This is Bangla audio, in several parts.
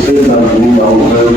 বলছে তার মূল আহ্বায়ক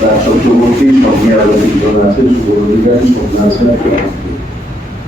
তার চক্রবর্তী সঙ্গে আরও তিনজন আছে শুভ অধিকারী স্বপ্ন আছে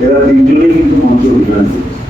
এরা তিনজনেই কিন্তু মঞ্চ অভিনয় করেছে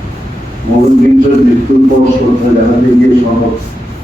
মোহন বিঞ্জর মৃত্যুর পর শ্রদ্ধা জানাতে গিয়ে সনদ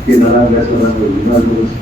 কে নানা গেছে অভিনয় করেছে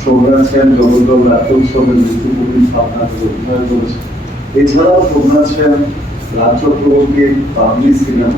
সোমনাথ সেন জগদ্দল রাজ্যোৎসবের মৃত্যুপূর্তি ভাবনাতে অভিনয় করেছে এছাড়াও সোমনাথ সেন রাজ চক্রবর্তী পাবলিক সিনেমা,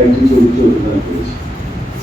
একটি চরিত্রে অভিনয় করেছে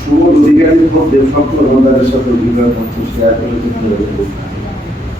শুভ অধিকারী খুব দেশভক্ত রহদারের সাথে অভিনয় মঞ্চ শেয়ার করেছে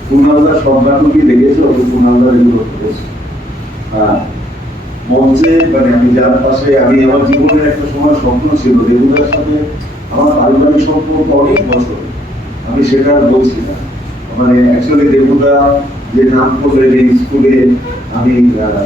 কুণালদা সব নাটকই দেখেছে ওদের কুণালদার এগুলো করেছে মঞ্চে মানে আমি যার পাশে, আমি আমার জীবনের একটা সময় স্বপ্ন ছিল, দেবুদার সাথে আমার পারিবারিক সম্পর্ক অনেক বছর। আমি সেটা বলছি না। মানে অ্যাকচুয়ালি দেবুদা যে নাম করলেন এই স্কুলে, আমি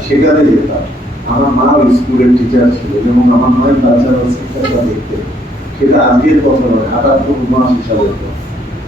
সেখানে যেতাম। আমার মা স্কুলের টিচার ছিল এবং আমার মায়ের কালচারাল সেক্টরটা দেখতে সেটা আজকের কথা নয় আটাত্তর মাস হিসাবে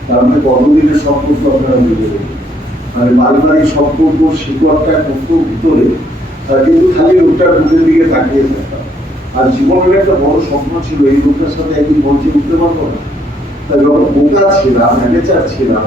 তার মানে কতদিনের সম্পর্ক আপনারা বুঝে মানে পারিবারিক সম্পর্ক শিকড়টা কত ভিতরে আহ, কিন্তু খালি লোকটার মুখের দিকে তাকিয়ে থাকতাম। আর জীবনের একটা বড় স্বপ্ন ছিল এই লোকটার সাথে একদিন মঞ্চে উঠতে পারব না। তাই যখন বোকা ছিলাম ম্যানেজার ছিলাম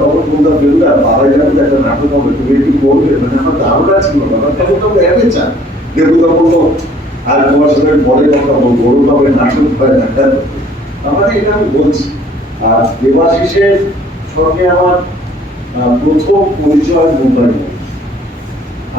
তখন বলতাম বেরুদা বাবার যাবে একটা নাটক হবে তুমি একটু করবে। মানে আমার ধারণা ছিল না তখন তো ম্যানেজার দেবুদা বলল আর তোমার সাথে পরে কথা বলব ওরকম ভাবে নাটক হয় না আমার এটা আমি বলছি। আর দেবাশিসের সঙ্গে আমার প্রথম পরিচয় মুম্বাই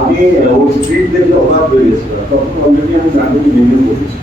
আমি ওর স্ট্রিট দেখে অভাব হয়ে গেছিলাম। তখন অলরেডি আমি নাটকে নেমে পড়েছি।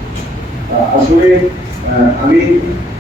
আসলে আমি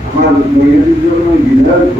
আমার মহিলাদের জন্য ওই বিধায়ক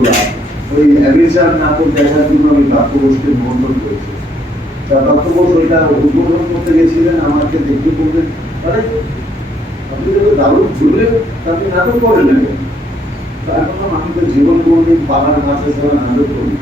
ওই অ্যামেচার নাটক দেখার জন্য আমি প্রাপ্ত বসুকে নিমন্ত্রণ করেছি। তা প্রাপ্ত বসু ওইটা উদ্বোধন করতে গেছিলেন, আমাকে দেখতে বললেন আরে আপনি তো দারুণ ঘুরলেন তা আপনি নাটক করেন না কেন?" তা এখন আমি তো জীবন কোনদিন পাহাড় মাঝে ছাড়া নাটক করি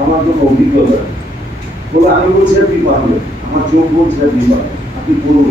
আমার কোনো অভিজ্ঞতা। বলে আমি বলছি আপনি পারবেন আমার চোখ বলছে আপনি পারবেন আপনি করুন।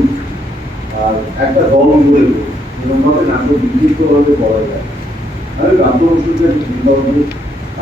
আর একটা দল করুন এরকমভাবে নাটক বিকৃতভাবে করা যায়। আমি চিন্তা করি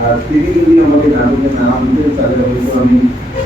আর তিনি যদি আমাকে নাটকে না আনতেন, তাহলে হয়তো আমি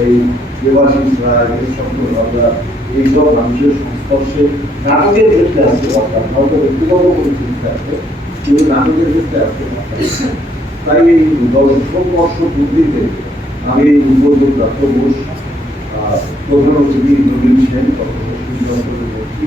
এই দেবাশিস রায়, এই শঙ্কর এইসব মানুষের সংস্পর্শে নাটকের ক্ষেত্রে আসতে পারতাম হয়তো ব্যক্তিগত পরিস্থিতিতে আসতে কিন্তু নাটকের ক্ষেত্রে আসতে পারতাম তাই এই বর্ষ পূর্তিতে আমি উপযোগ প্রাপ্ত বোস প্রধান অতিথি নবীন সেন মন্ত্রী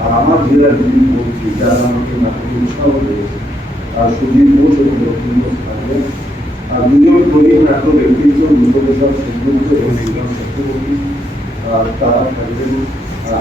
আর আমার জেলার যিনি মন্ত্রী, যারা আমাকে নাটকে উৎসাহ দিয়েছে আর সুদীপ বোস এবং রবীন্দ্র স্থানীয় আর দুজন প্রবীণ নাট্য ব্যক্তিত্ব রূপপ্রসাদ সেনগুপ্ত এবং বিক্রম চক্রবর্তী আর তারা থাকবেন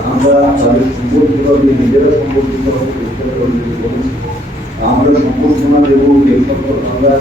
আমরা তাদের সম্পর্কিত হবে নিজেরা সম্পর্কিত হবে উত্তরে অলরেডি বলেছি। আমরা সম্বর্ধনা দেব দেবশঙ্কর বাংলা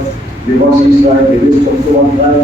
দেবাশিস রায় দেবেশ চট্টোপাধ্যায়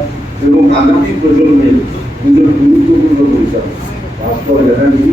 এবং আগামী প্রজন্মের দুজন গুরুত্বপূর্ণ পরিচালক ভাস্কর ব্যানার্জি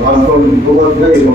ভাস্কর মুখোপাধ্যায় এবং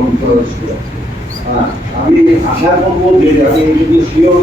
হ্যাঁ, আমি আশা করব যে আমি যদি শিওর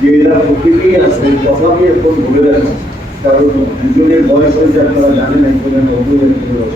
যে এরা প্রত্যেকেই আসবে তথাপি এখন বলে রাখব কারণ দুজনের বয়স হয়েছে আপনারা জানেন একজনের নব্বই একজনের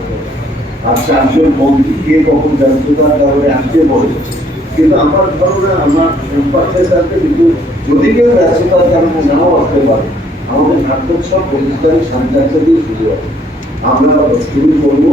আর চারজন মন্ত্রী কে কখন ব্যস্ততার কারণে আসতে পারে কিন্তু আমার ধারণা, আমার উপাধ্যায় স্যারকে কিন্তু যদি কেউ ব্যস্ততার কারণে নাও আসতে পারে আমাদের নাট্যোৎসব পঁচিশ তারিখ সাড়ে দিয়ে শুরু হবে আমরা শুরু করব,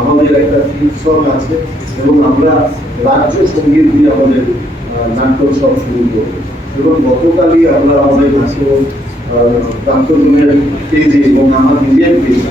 আমাদের একটা থিম আছে এবং আমরা রাজ্য সংগীত দিয়ে আমাদের নাট্যোৎসব শুরু করব। এবং গতকালই আমরা আমাদের কাছে প্রান্তজনের পেজে এবং আমার নিজের পেজে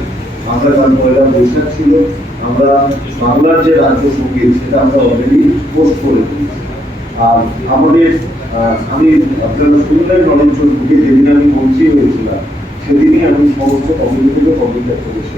আমরা তার পয়লা বৈশাখ ছিল। আমরা বাংলার যে রাজ্য সংগীত, সেটা আমরা অলরেডি পোস্ট করে আর আমাদের আমি আপনারা শুনলেন অনেক চৌধুরীকে যেদিন আমি মন্ত্রী হয়েছিলাম, সেদিনই আমি সমস্ত কমিটি পদত্যাগ করেছি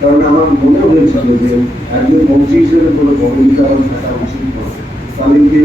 কারণ আমার মনে হয়েছিল যে একজন মন্ত্রী হিসেবে কোনো কমিটিতে আমার থাকা উচিত নয়। তাহলে কেউ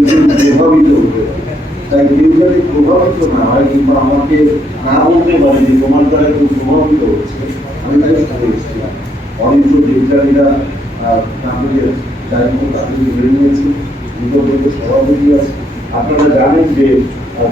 প্রভাবিত হতে পারে তাই কেউ যাতে প্রভাবিত না হয় কিংবা আমাকে না বলতে পারে যে তোমার দ্বারা কেউ প্রভাবিত হচ্ছে, আমি তাকে সরে এসেছিলাম। অনেক বিজ্ঞানীরা তাদের দায়িত্ব তাদের ধরে নিয়েছে। বিগত সভাপতি আছে। আপনারা জানেন যে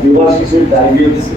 দেবাশিসের গাইডেন্সে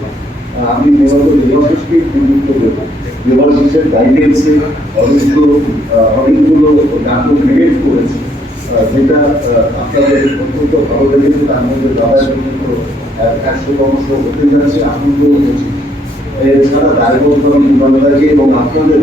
আমি মূলত দেবাশিসকে নিযুক্ত দেব দেবাশিসের গাইডেন্সে অনেকগুলো অনেকগুলো নাটক ক্রিয়েট করেছে। যেটা আপনাদের অত্যন্ত ভালো লেগেছে। তার মধ্যে দাদা পর্যন্ত একশো তমস হতে যাচ্ছে আনন্দ হয়েছে। এছাড়া দায়বদ্ধ বিমানটাকে এবং আপনাদের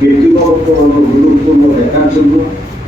ব্যক্তিগত গুরুত্বপূর্ণ দেখার জন্য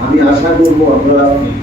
আমি আশা করব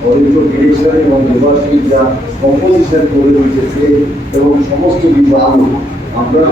অরিত্র ডিরেকশন এবং দেবাশিস যা কম্পোজিশন করে দিয়েছে এবং সমস্ত আলো আমরা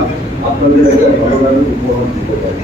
আপনাদের একটা ভালো উপহার দিতে পারি।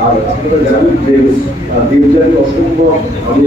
আর আপনারা জানেন যে দেবযানী অসম্ভব আমি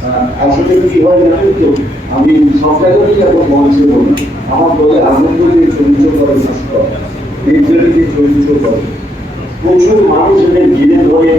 আহ, আসলে কি হয় জানেন তো? আমি সব জায়গাতেই এখন মঞ্চে বলি আমার দলে আনন্দ যে চরিত্র করে ভাস্কর যে চরিত্র করে প্রচুর মানুষ এদের ঘিরে ধরে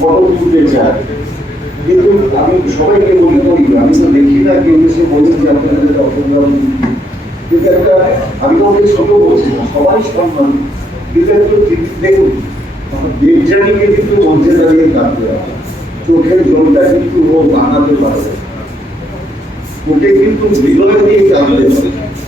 ফটো তুলতে চায়। কিন্তু আমি সবাইকে বলি করি, আমি তো দেখি না কেউ এসে বলি যে আপনাদের অপগ্রাম কিন্তু একটা, আমি অনেক ছোট বলছি না সবাই সম্মান। কিন্তু একটু দেখুন, দেবযানীকে কিন্তু মঞ্চে দাঁড়িয়ে কাঁদতে হবে। চোখের জলটা কিন্তু ও বানাতে পারবে ওকে কিন্তু হৃদয় দিয়ে কাঁদতে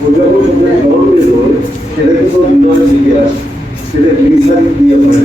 ও যখন জল সেটা কিন্তু হৃদয় থেকে আসে। সেটা গ্লিসারিন দিয়ে হয়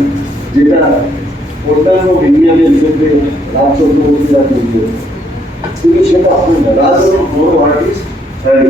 যেটা অন্যান্য বিজ্ঞানের ক্ষেত্রে রাজ চক্রবর্তীরা করবে। কিন্তু সেটা হয় না। রাজ বড় আর্টিস্ট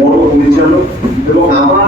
বড় পরিচালক এবং আমার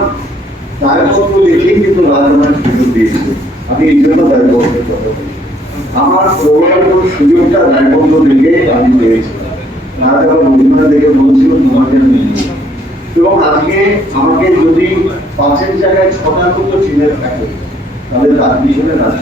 দায়পত্র দেখেই কিন্তু রাজ আমার সুযোগ দিয়েছে। আমি এই জন্য বলি আমার প্রবলেম সুযোগটা দায়বদ্ধ দেখে আমি পেয়েছিলাম রাজ মহিমা দেখে বলছিল তোমাকে আমি এবং আজকে আমাকে যদি পাঁচের জায়গায় ছটা মতো চিনে থাকে তাহলে তার পিছনে। রাজ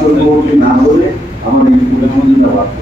চক্রবর্তী না হলে আমার এই পুরোটা বাড়ত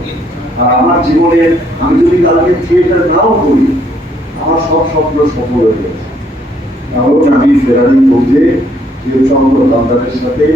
আর আমার জীবনে আমি যদি কালকে থিয়েটার নাও করি, আমার সব স্বপ্ন সফল হয়ে গেছে কারণ আমি ফেরারি দামদারের সাথে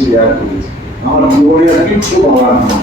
শেয়ার করেছি। আমার জীবনে আর কিচ্ছু পাওয়ার না।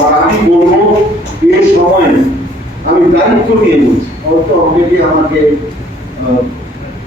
আর আমি বলব এই সময় আমি দায়িত্ব নিয়ে বলছি। হয়তো অনেকে আমাকে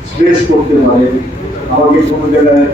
স্ট্রেস করতে পারে। আমাকে কোনো জায়গায়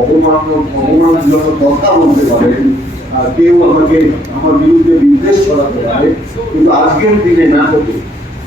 অপমান অপমানজনক কথা বলতে পারে আর কেউ আমাকে আমার বিরুদ্ধে বিদ্বেষ ছড়াতে পারে, কিন্তু আজকের দিনে না হতে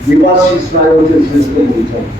দেবাশিস রায় হচ্ছে শ্রেষ্ঠ পরিচালক।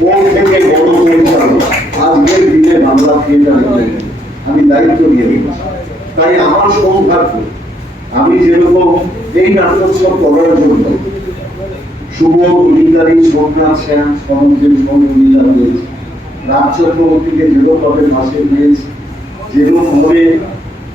কোন থেকে বড় পরিচালক। আজকের দিনে বাংলা থিয়েটার আমি দায়িত্ব নিয়ে নিয়েছি তাই আমার সৌভাগ্য, আমি যেরকম এই নাট্যোৎসব করার জন্য শুভ অধিকারী সোমনাথ সেন সহযোগিতা পেয়েছি রাজ চক্রবর্তীকে যেরকমভাবে পাশে পেয়েছি যেরকমভাবে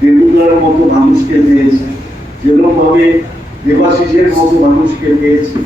দেবুদার মতো মানুষকে পেয়েছি যেরকমভাবে দেবাশিসের মতো মানুষকে পেয়েছে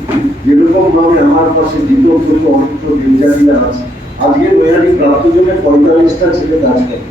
যেরকম ভাবে আমার পাশে দ্বিতীয় অনেক দেবজাতিরা আছে আজকে মেয়াদি প্রাপ্তজনের পঁয়তাল্লিশটা ছেলে কাজ করে।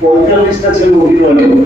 পঁয়তাল্লিশটা ছেলে অভিনয় করে।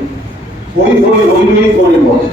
হই হই হই হই করে বলে।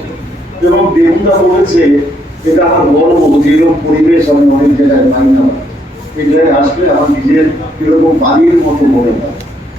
এবং দেবুদা বলেছে, এটা আমার গর্ব যেরকম পরিবেশ আমি অনেক জায়গায় পাই না। এই আসলে আমার নিজের কীরকম বাড়ির মতো মনে হয়।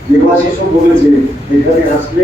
দেবাশিসও বলেছে, এখানে আসলে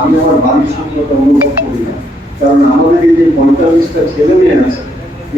আমি আমার বাড়ির সঙ্গতা অনুভব করি না। কারণ আমাদের এই যে পঁয়তাল্লিশটা ছেলে মেয়ে আছে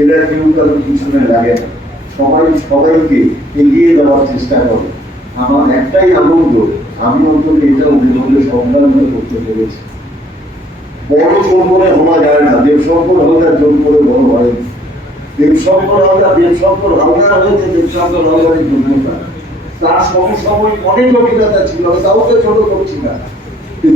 এরা কেউ কারোর পিছনে লাগে না। সবাই, সবাইকে এগিয়ে দেওয়ার চেষ্টা করে। আমার একটাই আনন্দ, আমি অন্তত এটা অভিযোগে সংক্রান্ত করতে পেরেছি। বড় জোর হওয়া যায় না দেবশঙ্কর হালদার জোর করে বড় হয় আমি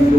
কিন্তু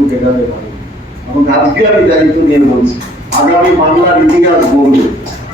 কিন্তু আজকে আমি দায়িত্ব নিয়ে বলছি, আগামী বাংলার ইতিহাস বলবে,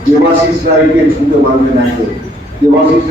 দেবাশিস রায়কে ছুঁতে পারবে না দেবাশিস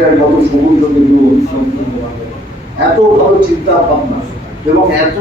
অতিক্রম করতে পারবে না। এত ভালো চিন্তা ভাবনা এবং এত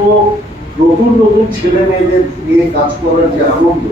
নতুন নতুন ছেলে মেয়েদের নিয়ে কাজ করার যে আনন্দ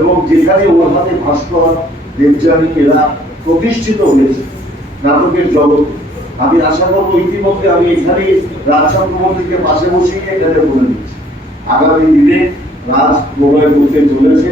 এবং যেখানে ওর হাতে ভাস্কর, দেবযানী এরা প্রতিষ্ঠিত হয়েছে নাটকের জগৎ আমি আশা করব ইতিমধ্যে আমি এখানে রাজ চক্রবর্তীকে পাশে বসিয়ে এখানে বলে দিচ্ছি। আগামী দিনে রাজ প্রলয় করতে চলেছে,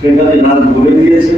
সেখানে রাজ বলে দিয়েছে।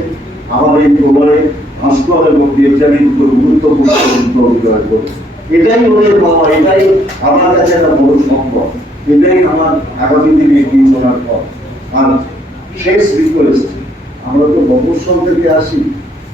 আমার এই প্রলয়ে ভাস্কর এবং দেবযানী দুটো গুরুত্বপূর্ণ অভিনয় করবে। এটাই ওদের পাওয়া এটাই আমার কাছে একটা বড় সম্পদ। এটাই আমার আগামী দিনে এগিয়ে চলার পথ। আর শেষ রিকোয়েস্ট আমরা তো মফস্বল থেকে আসি,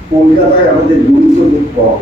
কলকাতায় আমাদের গুরুত্ব কম।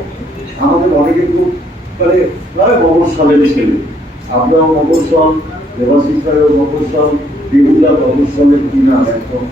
আমাদের অনেকে খুব মানে প্রায় মফস্বলের ছেলে। আমরাও মফস্বল দেবাশিস রায়ও মফস্বল বেহুলা মফস্বলের কিনা একদম।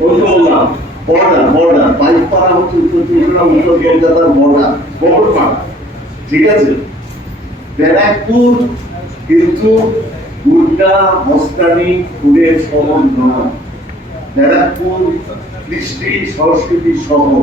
ওই তো বললাম, বর্ডার বর্ডার পাইপ পাড়া হচ্ছে উত্তর ত্রিপুরা ঠিক আছে? কিন্তু গুন্ডা, মস্তানি ফুলের শহর নয়। ব্যারাকপুর কৃষ্টি সংস্কৃতি শহর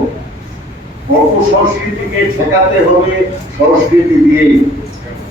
অপসংস্কৃতিকে ঠেকাতে হবে সংস্কৃতি দিয়েই।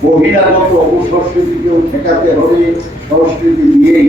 বহিরাগত অপসংস্কৃতিকেও ঠেকাতে হবে সংস্কৃতি দিয়েই।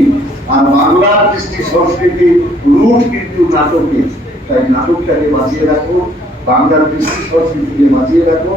আর বাংলার কৃষ্টি সংস্কৃতি রুট কিন্তু নাটকে। তাই নাটকটাকে বাঁচিয়ে রাখো, বাংলার কৃষ্টি সংস্কৃতিকে বাঁচিয়ে রাখো,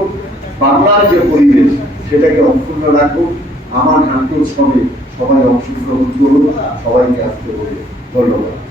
বাংলার যে পরিবেশ, সেটাকে অক্ষুণ্ণ রাখো। আমার নাট্য উৎসবে সবাই অংশগ্রহণ করুন সবাইকে আসতে বলে ধন্যবাদ।